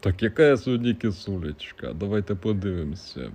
Так яка я сьогодні кисулечка? Давайте подивимося.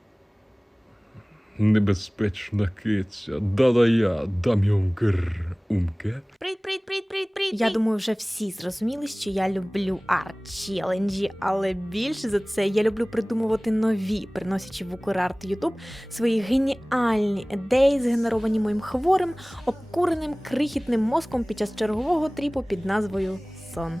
Небезпечна киця. Да-да я, дам'юнгр умке. Привіт, привіт, привіт, привіт, привіт. Я думаю, вже всі зрозуміли, що я люблю арт-челенджі, але більше за це я люблю придумувати нові, приносячи в Украрт Ютуб свої геніальні ідеї, згенеровані моїм хворим, обкуреним крихітним мозком під час чергового тріпу під назвою Сон.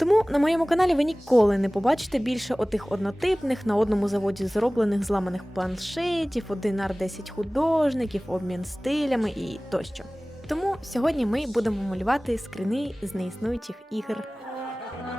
Тому на моєму каналі ви ніколи не побачите більше отих однотипних на одному заводі зроблених зламаних планшетів, один ар 10 художників, обмін стилями і тощо. Тому сьогодні ми будемо малювати скрини з неіснуючих ігор.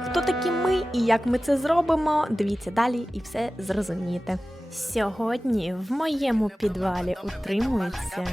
Хто такі ми і як ми це зробимо? Дивіться далі і все зрозумієте. Сьогодні в моєму підвалі утримується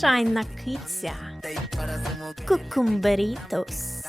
чайна киця, кукумберітос,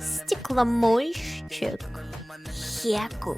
стекломойщик, хеку,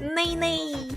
ней-ней,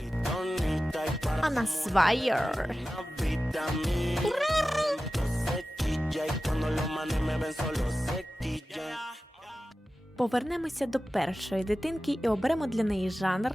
анасвайер, Повернемося до першої дитинки і оберемо для неї жанр,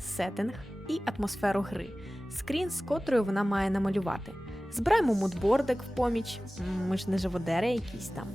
сеттинг і атмосферу гри, скрін, з котрою вона має намалювати. Збираємо мудбордик в поміч, ми ж не живодери якісь там.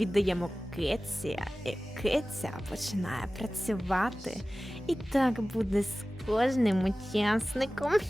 Віддаємо Кетсі, і Кется починає працювати. І так буде з кожним учасником.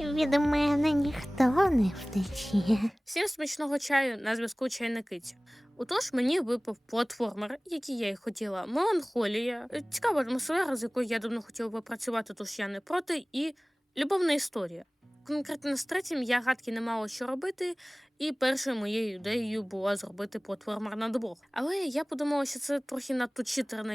Від мене ніхто не втече. Всім смачного чаю на зв'язку чайна киця. Отож, мені випав платформер, який я і хотіла. Меланхолія, цікава атмосфера, з якою я давно хотіла би працювати, тож я не проти, і любовна історія. Конкретно з третім я гадки не мала що робити, і першою моєю ідеєю була зробити платформер на двох. Але я подумала, що це трохи надто читерна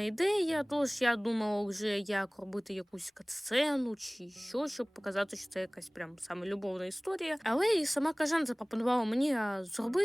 ідея, тож я думала вже, як робити якусь катсцену чи що, щоб показати, що це якась прям саме любовна історія. Але і сама Кажан запропонувала мені, а зроби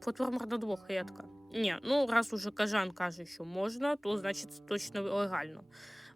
платформер на двох. І я така. Ні, ну раз уже Кажан каже, що можна, то значить це точно легально.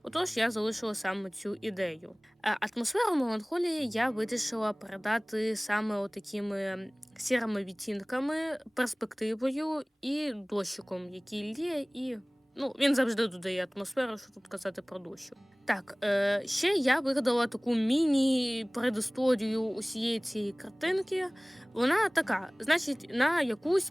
Отож, я залишила саме цю ідею. Е, Атмосферу меланхолії я вирішила передати саме отакими сірими відтінками, перспективою і дощиком, який ліє, і ну, він завжди додає атмосферу, що тут казати про дощу. Так, е, ще я вигадала таку міні-предісторію усієї цієї картинки. Вона така: значить, на якусь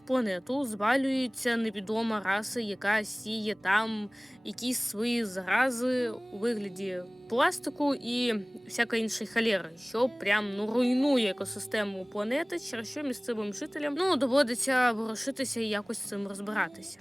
планету звалюється невідома раса, яка сіє там якісь свої зарази у вигляді пластику і всякої іншої халери, що прям ну руйнує екосистему планети, через що місцевим жителям ну доводиться ворушитися і якось з цим розбиратися.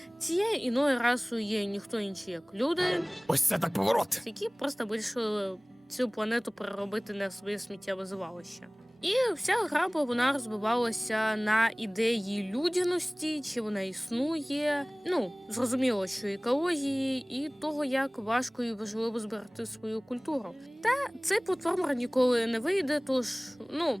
Цією іною расою є ніхто інший, як люди, Ось це так поворот. Які просто вирішили цю планету переробити на своє сміттєве звалище. І вся гра вона розвивалася на ідеї людяності, чи вона існує. Ну зрозуміло, що екології, і того, як важко і важливо зберегти свою культуру. Та цей платформер ніколи не вийде. Тож ну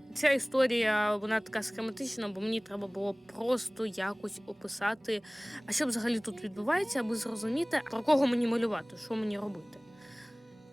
ця історія вона така схематична, бо мені треба було просто якось описати, а що взагалі тут відбувається, аби зрозуміти, про кого мені малювати, що мені робити.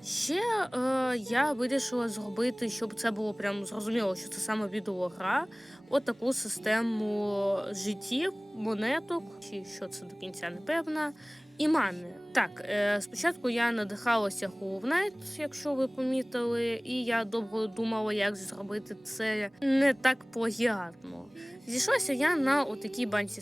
Ще е, я вирішила зробити, щоб це було прям зрозуміло, що це саме відеогра. От таку систему життів, монеток, чи що це до кінця не певна, і мани. Так, е, спочатку я надихалася Hollow якщо ви помітили, і я довго думала, як зробити це не так плагіатно. Зійшлася я на отакій банці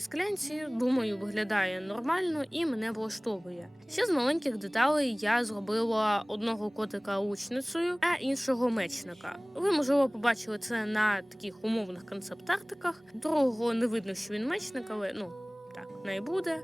склянці. Думаю, виглядає нормально і мене влаштовує. Ще з маленьких деталей я зробила одного котика лучницею, а іншого мечника. Ви можливо побачили це на таких умовних концепт-артиках. Другого не видно, що він мечник, але ну так не буде.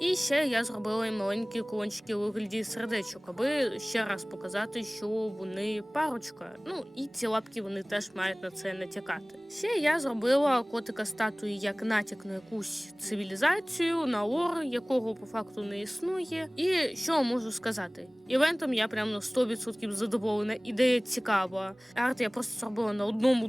І ще я зробила маленькі колончики у вигляді сердечок, аби ще раз показати, що вони парочка. Ну і ці лапки вони теж мають на це натякати. Ще я зробила котика статуї як натяк на якусь цивілізацію, на лор, якого по факту не існує. І що можу сказати? Івентом я прям на 100% задоволена. Ідея цікава. Арт я просто зробила на одному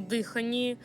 диханні.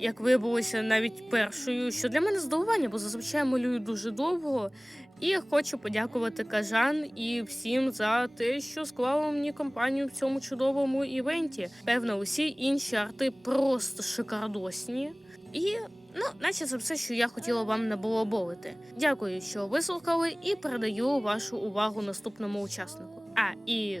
Як виявилося навіть першою, що для мене здивування, бо зазвичай малюю дуже довго. І хочу подякувати Кажан і всім за те, що склали мені компанію в цьому чудовому івенті. Певно, усі інші арти просто шикардосні. І Ну, наче це все, що я хотіла вам набалоболити. Дякую, що вислухали, і передаю вашу увагу наступному учаснику. А, і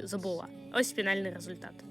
забула. Ось фінальний результат.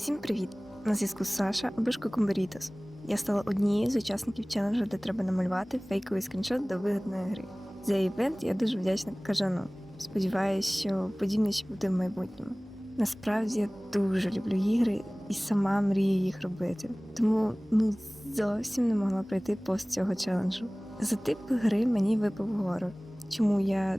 Всім привіт! На зв'язку Саша Абишко Комберітос. Я стала однією з учасників челенджу, де треба намалювати фейковий скріншот до вигідної гри. За івент я дуже вдячна кажану. Сподіваюсь, що подібне ще буде в майбутньому. Насправді я дуже люблю ігри і сама мрію їх робити. Тому ну зовсім не могла пройти пост цього челенджу. За тип гри мені випав горор, чому я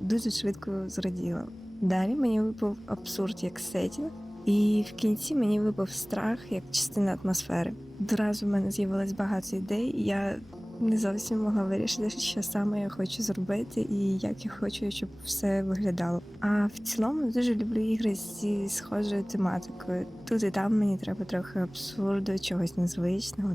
дуже швидко зраділа. Далі мені випав абсурд як сетінг, і в кінці мені випав страх як частина атмосфери. Одразу в мене з'явилось багато ідей, і я не зовсім могла вирішити, що саме я хочу зробити і як я хочу, щоб все виглядало. А в цілому дуже люблю ігри зі схожою тематикою. Тут і там мені треба трохи абсурду, чогось незвичного,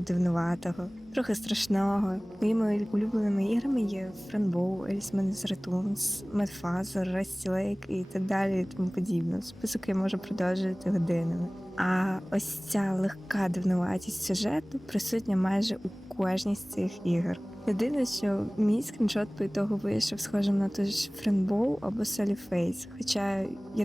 дивнуватого, трохи страшного. Моїми улюбленими іграми є Alice Man's Returns, Madfather, Rusty Лейк і так далі, і тому подібне. Список я можу продовжувати годинами. А ось ця легка дивнуватість сюжету присутня майже у кожній з цих ігор. Єдине, що мій скріншот по ітогу вийшов схожим на той ж Френбоу або Face. Хоча я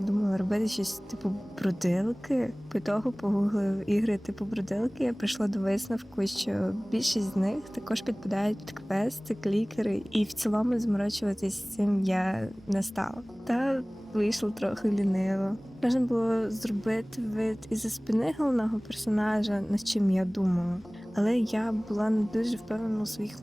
думала робити щось типу брудилки. По ітогу погуглив ігри типу брудилки, я прийшла до висновку, що більшість з них також підпадають під квести, клікери, і в цілому зморочуватись цим я не стала. Та вийшло трохи ліниво. Можна було зробити вид із-за спини головного персонажа, над чим я думала. Але я була не дуже впевнена у своїх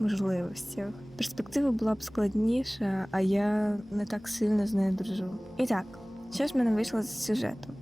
можливостях. Перспектива була б складніша, а я не так сильно з нею дружу. І так, що ж мене вийшло з сюжету?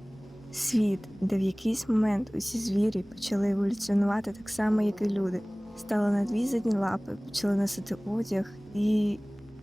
Світ, де в якийсь момент усі звірі почали еволюціонувати так само, як і люди, стали на дві задні лапи, почали носити одяг і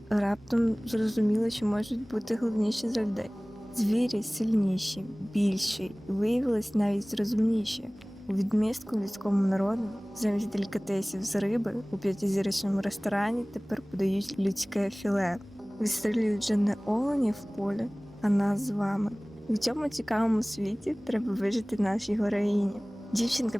раптом зрозуміли, що можуть бути головніші за людей. Звірі сильніші, більші і виявились навіть розумніші. У відмістку людському народу замість делікатесів з риби у п'ятизірочному ресторані тепер подають людське філе. Вистрілюють вже не олені в полі, а нас з вами. В цьому цікавому світі треба вижити нашій героїні. Дівчинка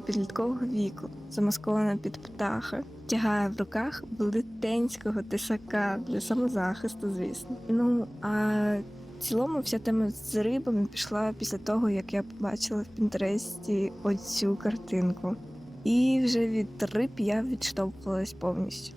підліткового віку, замаскована під птаха, тягає в руках велетенського тисака для самозахисту, звісно. Ну а цілому вся тема з рибами пішла після того, як я побачила в Пінтересті оцю картинку. І вже від риб я відштовхувалась повністю.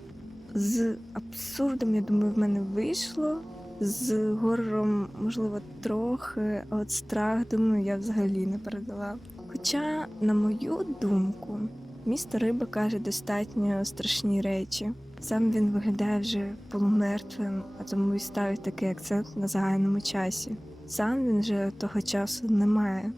З абсурдом, я думаю, в мене вийшло. З горором, можливо, трохи, а от страх, думаю, я взагалі не передала. Хоча, на мою думку, місто Риба каже достатньо страшні речі. Сам він виглядає вже полумертвим, а тому і ставить такий акцент на загальному часі. Сам він вже того часу немає.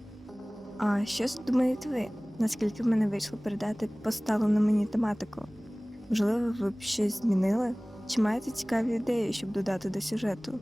А що думаєте ви? Наскільки в мене вийшло передати поставлену мені тематику? Можливо, ви б щось змінили? Чи маєте цікаві ідеї, щоб додати до сюжету?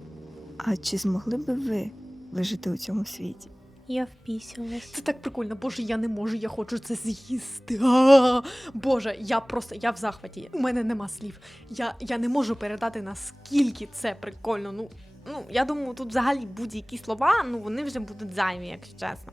А чи змогли би ви вижити у цьому світі? Я впісялась. Це так прикольно, боже, я не можу, я хочу це з'їсти. А, Боже, я просто я в захваті. У мене нема слів. Я, я не можу передати наскільки це прикольно. Ну, ну я думаю, тут взагалі будь-які слова, ну вони вже будуть займі, якщо чесно.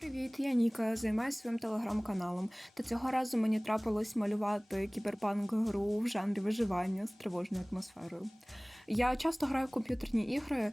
Привіт, я Ніка, займаюся своїм телеграм-каналом. Та цього разу мені трапилось малювати кіберпанк гру в жанрі виживання з тривожною атмосферою. Я часто граю в комп'ютерні ігри е,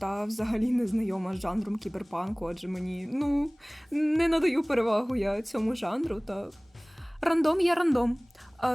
та взагалі не знайома з жанром кіберпанку, адже мені ну не надаю перевагу я цьому жанру та рандом є рандом.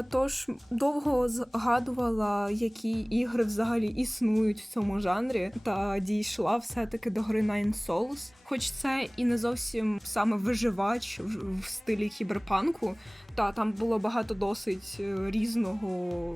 Тож довго згадувала, які ігри взагалі існують в цьому жанрі, та дійшла все-таки до гри Nine Souls. Хоч це і не зовсім саме виживач в стилі кіберпанку, та там було багато досить е, різного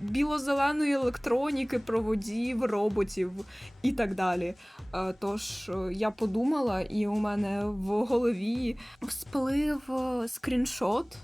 біло-зеленої електроніки, проводів, роботів і так далі. Е, Тож е, я подумала, і у мене в голові сплив скріншот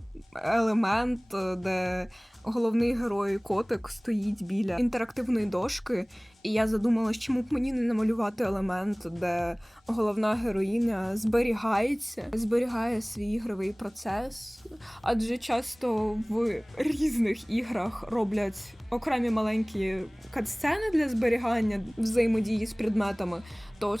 елемент, е, де головний герой котик стоїть біля інтерактивної дошки, і я задумалась, чому б мені не намалювати елемент, де головна героїня зберігається, зберігає свій ігровий процес. Адже часто в різних іграх роблять окремі маленькі катсцени для зберігання взаємодії з предметами. Тож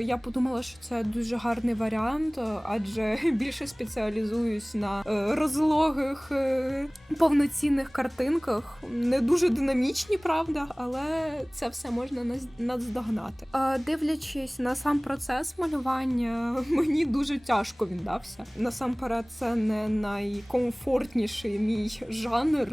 я подумала, що це дуже гарний варіант, адже більше спеціалізуюсь на е, розлогих е, повноцінних картинках. Не дуже динамічні, правда, але це все можна наз- наздогнати. Дивлячись на сам процес малювання, мені дуже тяжко він дався. Насамперед, це не найкомфортніший мій жанр.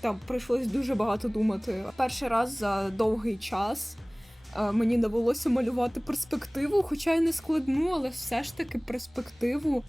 Там прийшлось дуже багато думати. Перший раз за довгий час мені довелося малювати перспективу, хоча й не складну, але все ж таки перспективу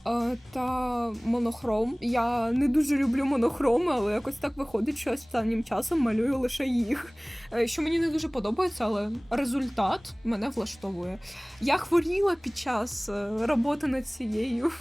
та монохром. Я не дуже люблю монохроми, але якось так виходить, що останнім часом малюю лише їх. Е, Що мені не дуже подобається, але результат мене влаштовує. Я хворіла під час е, роботи над цією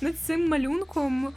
над цим малюнком.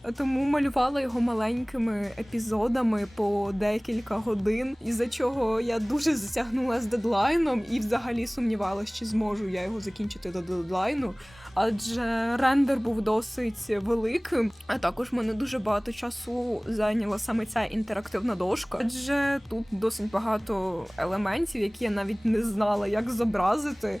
Тому малювала його маленькими епізодами по декілька годин, із-за чого я дуже затягнула з дедлайном і взагалі сумнівалася, чи зможу я його закінчити до дедлайну. Адже рендер був досить великим, а також мене дуже багато часу зайняла саме ця інтерактивна дошка. Адже тут досить багато елементів, які я навіть не знала, як зобразити,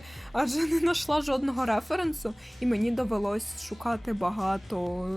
адже не знайшла жодного референсу, і мені довелось шукати багато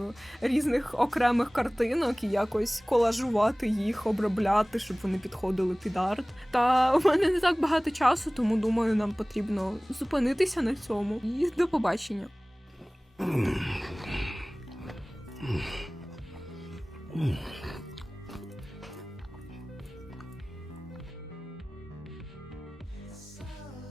різних окремих картинок і якось колажувати їх, обробляти, щоб вони підходили під арт. Та у мене не так багато часу, тому думаю, нам потрібно зупинитися на цьому. І до побачення.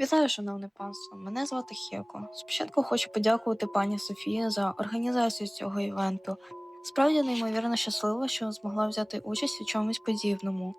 Вітаю, шановне панство. Мене звати Хеко. Спочатку хочу подякувати пані Софії за організацію цього івенту. Справді неймовірно щаслива, що змогла взяти участь у чомусь подібному.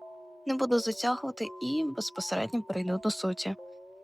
Не буду затягувати і безпосередньо перейду до суті.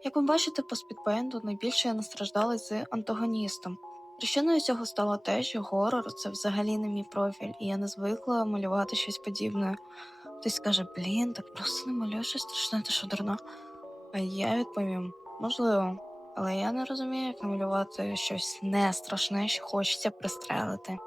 Як ви бачите, по спідпейнту найбільше я настраждалась з антагоністом. Причиною цього стало те, що горор це взагалі не мій профіль, і я не звикла малювати щось подібне. Хтось скаже, блін, так просто не малюєш щось страшне, ти що дурна. А я відповім, можливо, але я не розумію, як намалювати щось не страшне, що хочеться пристрелити.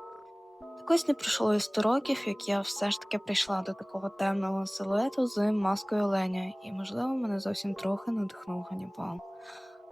Так ось не пройшло і 100 років, як я все ж таки прийшла до такого темного силуету з маскою оленя, і, можливо, мене зовсім трохи надихнув Ганібал.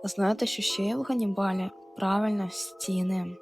А знаєте, що ще є в Ганібалі? Правильно, стіни.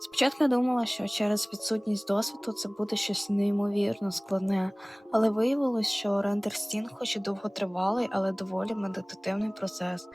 Спочатку я думала, що через відсутність досвіду це буде щось неймовірно складне, але виявилось, що рендер стін, хоч і довготривалий, але доволі медитативний процес.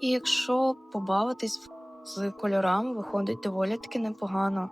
І якщо побавитись з кольорами, виходить доволі таки непогано,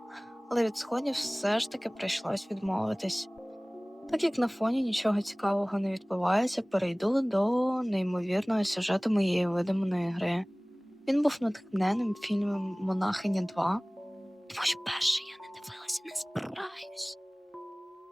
але від сходів все ж таки прийшлось відмовитись. Так як на фоні нічого цікавого не відбувається, перейду до неймовірного сюжету моєї видуманої гри. Він був натхненним фільмом Монахиня 2. Тому що перше я не дивилася, не збираюсь.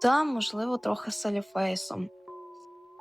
Та, можливо, трохи саліфейсом.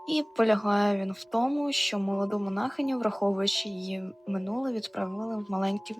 І полягає він в тому, що молоду монахиню, враховуючи її минуле, відправили в маленьке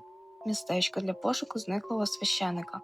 містечко для пошуку зниклого священика.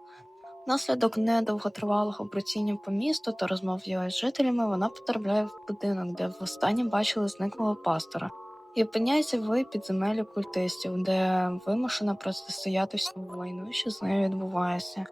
Внаслідок недовготривалого бродіння по місту та розмов з жителями вона потрапляє в будинок, де востаннє бачили зниклого пастора, і опиняється в підземеллі культистів, де вимушена протистояти всьому війну, що з нею відбувається.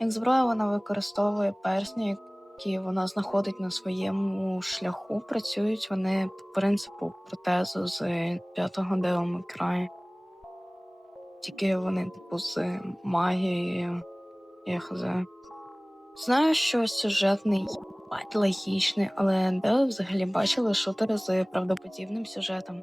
Як зброя вона використовує персні, які вона знаходить на своєму шляху, працюють вони по принципу протезу з п'ятого May Тільки вони, типу, з магією. Я хз. Знаю, що сюжет не логічний, але де ви взагалі бачили шутери з правдоподібним сюжетом?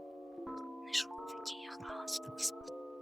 Не шутки,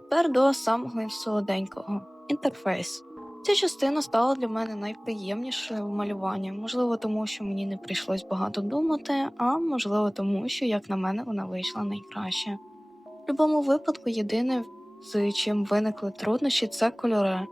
Тепер до самого солоденького інтерфейс. Ця частина стала для мене найприємнішою в малюванні. Можливо, тому що мені не прийшлось багато думати, а можливо, тому що, як на мене, вона вийшла найкраще. В будь-якому випадку, єдине, з чим виникли труднощі, це кольори.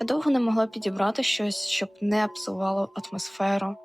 Я довго не могла підібрати щось, щоб не псувало атмосферу.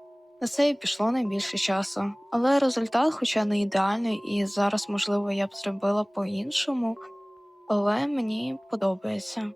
На це і пішло найбільше часу. Але результат, хоча не ідеальний, і зараз, можливо, я б зробила по-іншому, але мені подобається.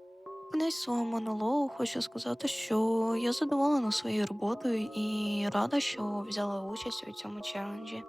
Кінець свого монологу хочу сказати, що я задоволена своєю роботою і рада, що взяла участь у цьому челенджі.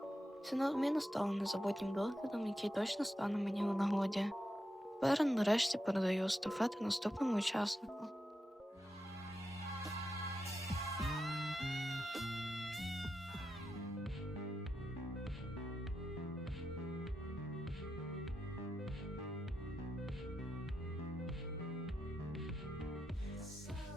Це неодмінно стало незабутнім досвідом, який точно стане мені у нагоді. Тепер нарешті передаю естафету наступному учаснику.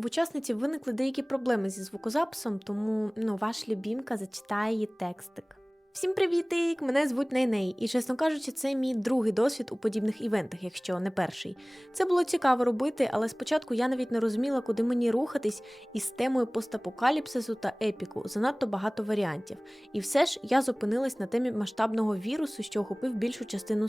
В учасниці виникли деякі проблеми зі звукозаписом, тому ну, ваш любімка зачитає її текстик. Всім привітик! Мене звуть Найней, і чесно кажучи, це мій другий досвід у подібних івентах, якщо не перший. Це було цікаво робити, але спочатку я навіть не розуміла, куди мені рухатись із темою постапокаліпсису та епіку. Занадто багато варіантів. І все ж я зупинилась на темі масштабного вірусу, що охопив більшу частину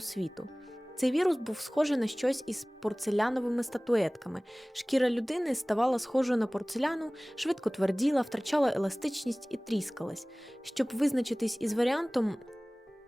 світу. Цей вірус був схожий на щось із порцеляновими статуетками. Шкіра людини ставала схожою на порцеляну, швидко тверділа, втрачала еластичність і тріскалась. Щоб визначитись із варіантом,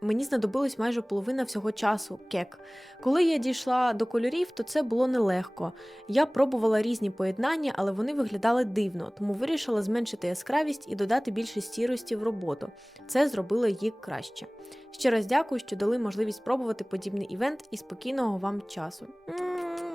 мені знадобилось майже половина всього часу кек. Коли я дійшла до кольорів, то це було нелегко. Я пробувала різні поєднання, але вони виглядали дивно, тому вирішила зменшити яскравість і додати більше сірості в роботу. Це зробило її краще. Ще раз дякую, що дали можливість спробувати подібний івент і спокійного вам часу.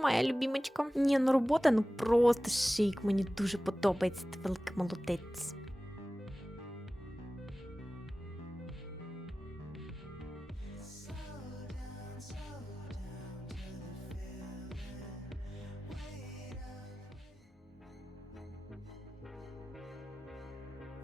Моя любімочка. Ні, ну робота ну просто шик. Мені дуже подобається. Ти велика молодець.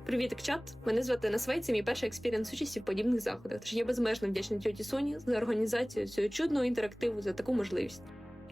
Привіт, чат! Мене звати Насвей, це мій перший експірієнс участі в подібних заходах. Тож я безмежно вдячна тьоті Соні за організацію цього чудного інтерактиву за таку можливість.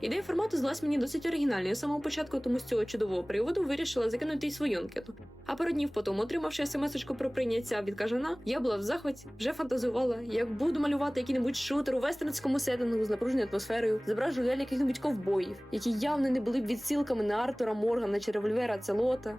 Ідея формату здалась мені досить оригінальною з самого початку, тому з цього чудового приводу вирішила закинути й свою анкету. А пару днів потім, отримавши смс-очку про прийняття від кажана, я була в захваті, вже фантазувала, як буду малювати який-небудь шутер у вестернському сеттингу з напруженою атмосферою, зображу людей яких-небудь ковбоїв, які явно не були б відсилками на Артура Моргана чи револьвера Целота.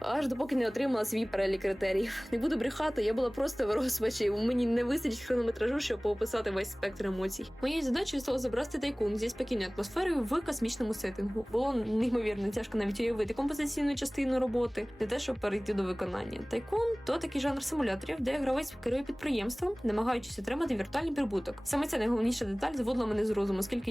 Аж допоки не отримала свій перелік критеріїв. Не буду брехати, я була просто в розпачі. Мені не вистачить хронометражу, щоб описати весь спектр емоцій. Моєю задачею стало зобразити тайкун зі спокійною атмосферою в космічному сеттингу. Було неймовірно тяжко навіть уявити композиційну частину роботи, не те, щоб перейти до виконання. Тайкун то такий жанр симуляторів, де гравець керує підприємством, намагаючись отримати віртуальний прибуток. Саме ця найголовніша деталь зводила мене з розуму, оскільки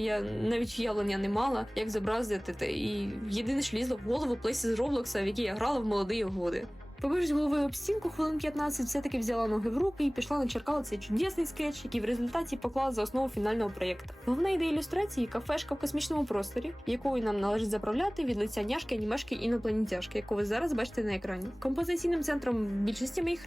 я навіть уявлення не мала, як зобразити те. І єдине, що лізло в голову плейсі з Роблокса, в якій я грала в молодий годи. Побившись головою об стінку хвилин 15, все-таки взяла ноги в руки і пішла начеркала цей чудесний скетч, який в результаті поклала за основу фінального проєкту. Головна ідея ілюстрації кафешка в космічному просторі, якою нам належить заправляти від лиця няшки, анімешки інопланетяшки, яку ви зараз бачите на екрані. Композиційним центром більшості моїх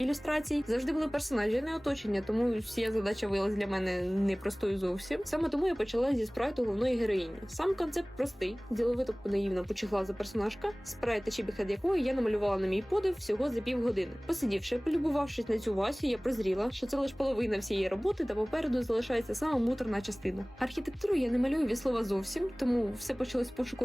ілюстрацій завжди були персонажі, не оточення, тому всія задача виявилась для мене непростою зовсім. Саме тому я почала зі спрайту головної героїні. Сам концепт простий, діловито наївно почехла за персонажка, спрайт та чібіхед якої я намалювала на мій подив всього за півгодини. Посидівши, полюбувавшись на цю Васю, я прозріла, що це лише половина всієї роботи, та попереду залишається сама муторна частина. Архітектуру я не малюю від слова зовсім, тому все почалось з пошуку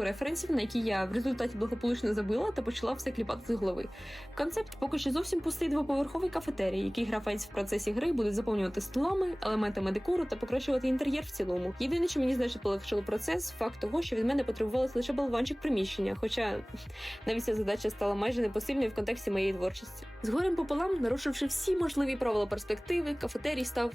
референсів, на які я в результаті благополучно забила та почала все кліпати з голови. Концепт поки що зовсім пустий двоповерховий кафетерій, який гравець в процесі гри буде заповнювати столами, елементами декору та покращувати інтер'єр в цілому. Єдине, що мені значно полегшило процес, факт того, що від мене потребувалось лише болванчик приміщення, хоча навіть ця задача стала майже непосильною в контексті моєї творчості. З горем пополам, нарушивши всі можливі правила перспективи, кафетерій став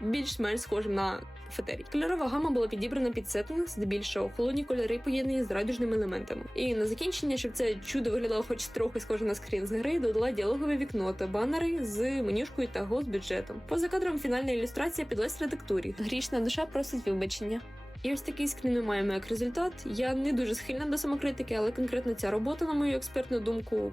більш-менш схожим на кафетерій. Кольорова гама була підібрана під сеттинг, здебільшого холодні кольори поєднані з радужними елементами. І на закінчення, щоб це чудо виглядало хоч трохи схоже на скрін з гри, додала діалогове вікно та банери з менюшкою та гос-бюджетом. Поза кадром фінальна ілюстрація підлась редактурі. Грішна душа просить вибачення. І ось такий скрін ми маємо як результат. Я не дуже схильна до самокритики, але конкретно ця робота, на мою експертну думку,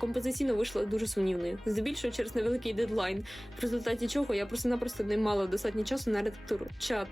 композиційно вийшла дуже сумнівною. Здебільшого через невеликий дедлайн, в результаті чого я просто-напросто не мала достатньо часу на редактуру. Чат.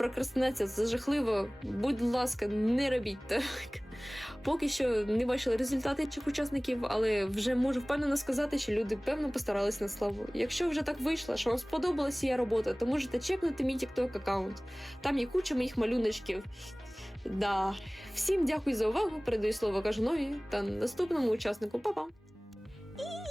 Прокрастинація це жахливо. Будь ласка, не робіть так. Поки що не бачили результати цих учасників, але вже можу впевнено сказати, що люди певно постарались на славу. Якщо вже так вийшло, що вам сподобалася її робота, то можете чекнути мій TikTok аккаунт. Там є куча моїх малюночків. Да. Всім дякую за увагу. Передаю слово кажанові та наступному учаснику. Па-па!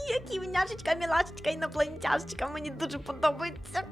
Які няшечка, мілашечка, інопланетяшечка, мені дуже подобається.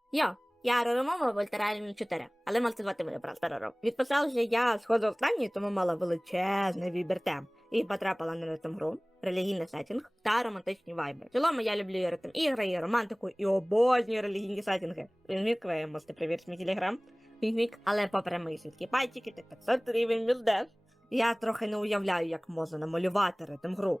Я. Я Роромова в альтераріумі 4, але можете звати мене просто Рором. Відписалася я сходу в крайні, тому мала величезний вибір тем. І потрапила на ритм гру, релігійний сеттінг та романтичні вайби. В цілому я люблю ритм ігри, і романтику, і обожнюю релігійні сеттінги. Вінмік, ви можете перевірити мій телеграм. Вінмік, але попри мої свідкі пальчики та 500 рівень мілдев. Я трохи не уявляю, як можна намалювати ритм гру.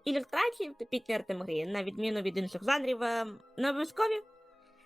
Ілюстрації в типічній ритм грі, на відміну від інших жанрів, ем, не обов'язкові.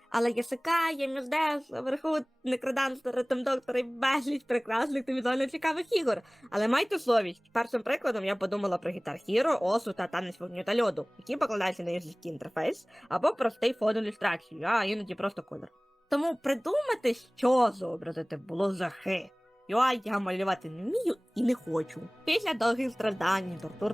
Але Ясика, є Мюздес, вверху Некроданс, Ритм Доктор і безліч прекрасних та візуально цікавих ігор. Але майте совість. Першим прикладом я подумала про Guitar Hero, Осу та танець вогню та льоду, які покладаються на юзерський інтерфейс або простий фон ілюстрацію, а іноді просто колір. Тому придумати, що зобразити, було жахи. Йой, я малювати не вмію і не хочу. Після довгих страждань, тортур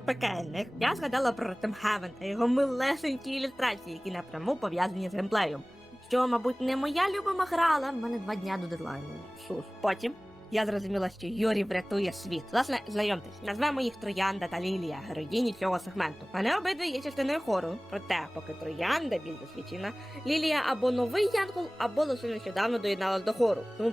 пекельних, я згадала про Heaven та його милесенькі ілюстрації, які напряму пов'язані з геймплеєм. Що, мабуть, не моя любима гра, але в мене два дня до дедлайну. Сус. Потім я зрозуміла, що Юрій врятує світ. Власне, знайомтесь, назвемо їх Троянда та Лілія, героїні цього сегменту. Вони обидві є частиною хору. Проте, поки Троянда більш досвідчена, Лілія або новий янгол, або лише нещодавно доєдналась до хору, тому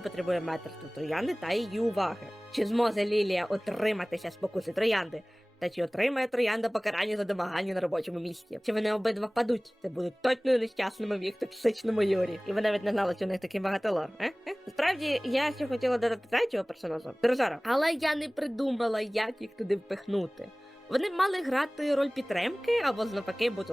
потребує метрства Троянди та її уваги. Чи зможе Лілія отриматися з спокуси Троянди? Та чи отримає троянда покарання за домагання на робочому місці? Чи вони обидва впадуть? Це будуть точно нещасними в їх токсичному юрі. І ви навіть не знали, що у них такий багатолор. Е? Е? Насправді, я ще хотіла додати третього персонажа, Дрожара. Але я не придумала, як їх туди впихнути. Вони мали грати роль підтримки або навпаки бути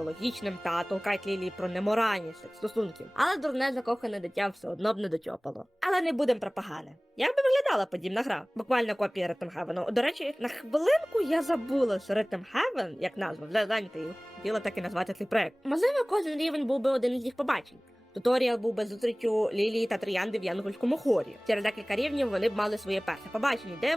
логічним та толкати лілії про неморальність стосунків. Але дурне закохане дитя все одно б не дотьопало. Але не будемо про погане. Як би виглядала подібна гра? Буквально копія Rhythm Heaven. До речі, на хвилинку я забула, що Rhythm Heaven, як назва, вже зайнятий, хотіла так і назвати цей проект. Можливо, кожен рівень був би один із їх побачень. Туторіал був би зустрічю Лілії та Троянди в янгольському хорі. Через декілька рівнів вони б мали своє перше побачення, де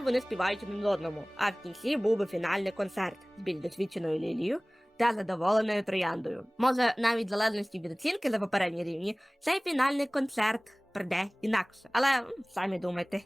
вони співають один одному. А в кінці був би фінальний концерт з більш досвідченою Лілією та задоволеною трояндою. Може, навіть в залежності від оцінки за попередні рівні, цей фінальний концерт прийде інакше. Але самі думайте.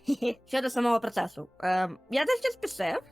Щодо самого процесу, ем, я дещо спішив.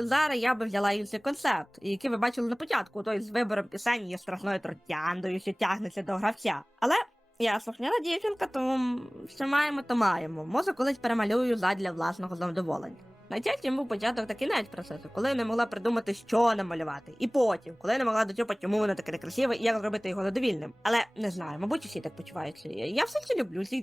Зараз я би взяла інший концепт, який ви бачили на початку, той з вибором пісень є страшною трояндою, що тягнеться до гравця. Але я слухняна дівчинка, тому що маємо, то маємо. Може, колись перемалюю задля власного задоволення. Найчастіше був початок та кінець процесу, коли не могла придумати, що намалювати. І потім, коли не могла дочупати, чому воно таке некрасиве і як зробити його задовільним. Але не знаю, мабуть, усі так почуваються. Я все ще люблю всіх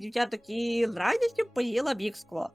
дівчаток і з радістю поїла б їх скло.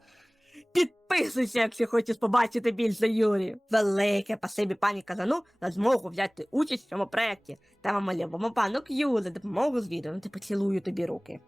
Підписуйся, якщо хочеш побачити більше Юрі. Велике пасибі пані Казану за змогу взяти участь в цьому проєкті. Та вам любимо пану К'ю за допомогу з відео. Ти поцілую тобі руки.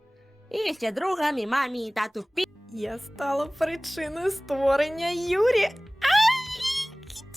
І ще друга, мій мамі і тату пі. Я стала причиною створення Юрі.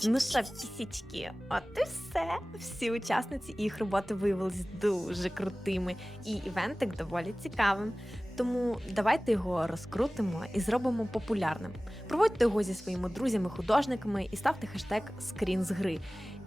Ну що, пісічки, от і все. Всі учасниці їх роботи виявились дуже крутими, і івентик доволі цікавим. Тому давайте його розкрутимо і зробимо популярним. Проводьте його зі своїми друзями-художниками і ставте хештег скрін з гри.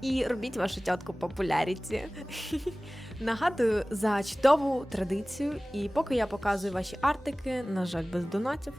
І робіть вашу тітку популяріті. Нагадую за чудову традицію, і поки я показую ваші артики, на жаль, без донатів,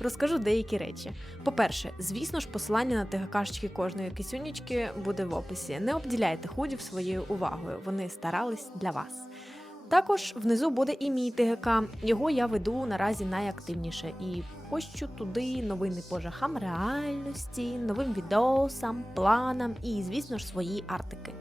розкажу деякі речі. По-перше, звісно ж, посилання на ТГКшечки кожної кисюнічки буде в описі. Не обділяйте худів своєю увагою, вони старались для вас. Також внизу буде і мій ТГК. Його я веду наразі найактивніше і пощу туди новини по жахам реальності, новим відосам, планам і, звісно ж, свої артики.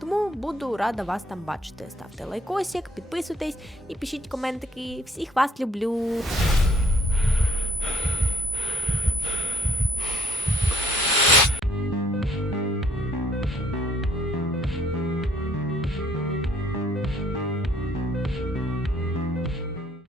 Тому буду рада вас там бачити. Ставте лайкосик, підписуйтесь і пишіть коментики. Всіх вас люблю!